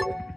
Música